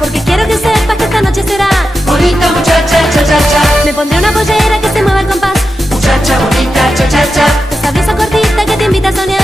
Porque quiero que sepas que esta noche será Bonita muchacha, cha cha cha. Me pondré una pollera que se mueva el compás. Muchacha bonita, cha cha cha. Esa blusa cortita que te invita a soñar.